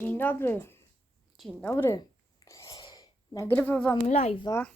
Dzień dobry. Dzień dobry. Nagrywam wam live'a.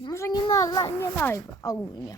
Może nie na nie live'a, ogólnie.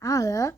Ale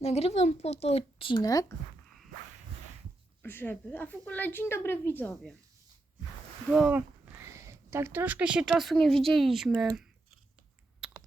nagrywam po to odcinek, żeby... A w ogóle dzień dobry widzowie. Bo tak troszkę się czasu nie widzieliśmy.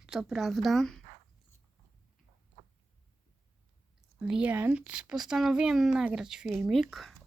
Co prawda. Więc postanowiłem nagrać filmik.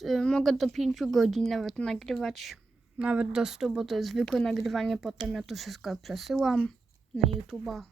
Y, Mogę do 5 godzin nawet nagrywać, nawet do 100, bo to jest zwykłe nagrywanie. Potem ja to wszystko przesyłam na YouTube'a.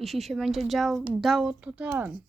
Jeśli się będzie działo, dało, to ten.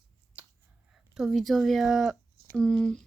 To widzowie. Mm,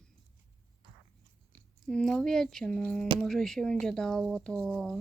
no wiecie, no może się będzie dało, to.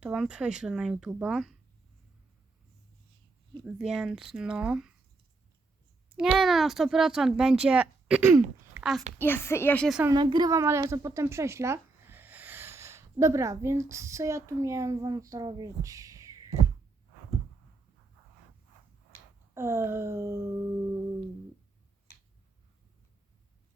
To wam prześlę na YouTube'a. Więc no. Nie no, na 100% będzie. A ja, ja się sam nagrywam, ale ja to potem prześlę. Dobra, więc co ja tu miałem wam zrobić? Eee...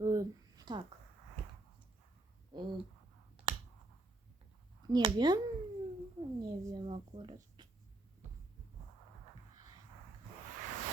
Y, tak. Y, nie wiem. Nie wiem akurat.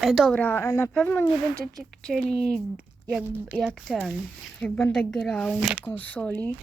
E, dobra, na pewno nie będziecie chcieli jak, jak ten, jak będę grał na konsoli,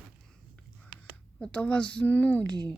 bo to was znudzi.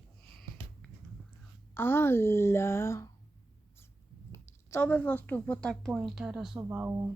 Ale co by was tu tak pointeresowało?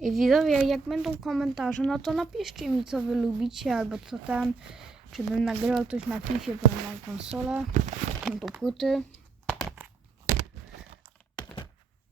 I widzowie, jak będą komentarze, no to napiszcie mi, co wy lubicie, albo co tam, czy bym nagrywał coś na FIFA, bo mam konsolę, do płyty.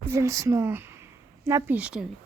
Więc no, napiszcie mi.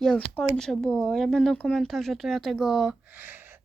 Ja już kończę, bo jak będą komentarze, to ja tego,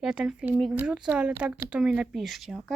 ja ten filmik wrzucę, ale tak to to mi napiszcie, ok?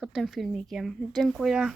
Pod tym filmikiem. Dziękuję.